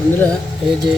বন্ধুরা এই যে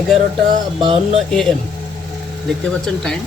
এগারোটা বাউন্ন এএম দেখতে পাচ্ছেন টাইম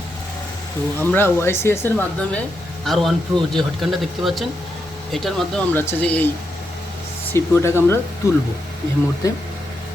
তো আমরা ওয়াইসিএস এর মাধ্যমে আর ওয়ান প্রো যে হটকানটা দেখতে পাচ্ছেন এটার মাধ্যমে আমরা হচ্ছে যে এই সিপিওটাকে আমরা তুলব এই মুহূর্তে।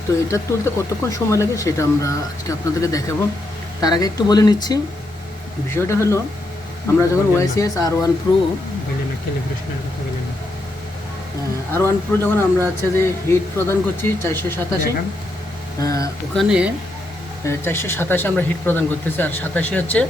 তো এটা তুলতে কতক্ষণ সময় লাগে সেটা আমরা আজকে আপনাদেরকে দেখাবো। তার আগে একটু বলে নিচ্ছি বিষয়টা হলো আমরা যখন YCS R one pro R one pro যখন আমরা হচ্ছে যে হিট প্রদান করছি চারশো সাতাশি ওখানে চারশো সাতাশি আমরা হিট প্রদান করতেছি আর সাতাশি হচ্ছে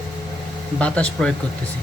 বাতাস প্রয়োগ করতেছি।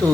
তো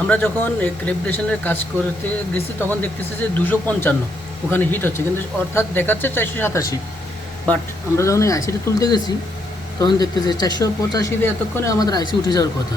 আমরা যখন ক্যালিব্রেশনের কাজ করতে গেছি তখন দেখতেছি যে দুশো পঞ্চান্ন ওখানে হিট হচ্ছে। কিন্তু অর্থাৎ দেখাচ্ছে চারশো সাতাশি। বাট আমরা যখন এই আইসিটা তুলতে গেছি তখন দেখতেছি চারশো পঁচাশিতে এতক্ষণে আমাদের আইসি উঠে যাওয়ার কথা।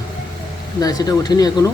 কিন্তু আইসিটা ওঠেনি এখনও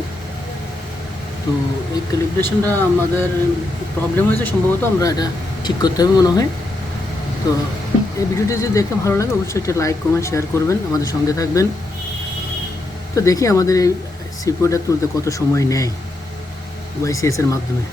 তো এই ক্যালিব্রেশনটা আমাদের প্রবলেম হয়েছে, সম্ভবত আমরা এটা ঠিক করতে হবে মনে হয়। তো এই ভিডিওটি যদি দেখতে ভালো লাগে, অবশ্যই একটা লাইক কমেন্ট শেয়ার করবেন, আমাদের সঙ্গে থাকবেন। তো দেখি আমাদের এই সিপিওটা তুলতে কত সময় নেয় ওয়াইসিএসের মাধ্যমে।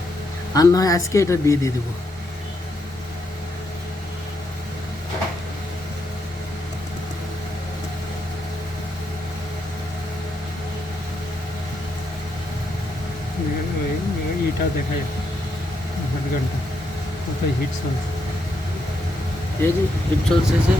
আর নয়, আজকে এটা বিয়ে দিয়ে দেবো। ইটা দেখায় আধ ঘণ্টা কত হিট চলছে? এই যে হিট চলছে যে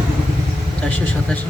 চারশো সাতাশি।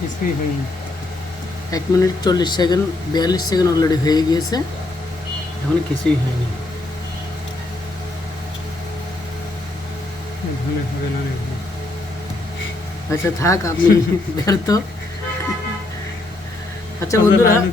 কিছুই হয়নি। এক মিনিট চল্লিশ সেকেন্ড বিয়াল্লিশ সেকেন্ড অলরেডি হয়ে গিয়েছে। এখন কিছুই হয়নি। আচ্ছা থাক আপনি ব্যর্থ। আচ্ছা বন্ধুরা আমি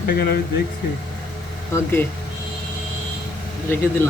দেখছি। ওকে রেখে দিলাম।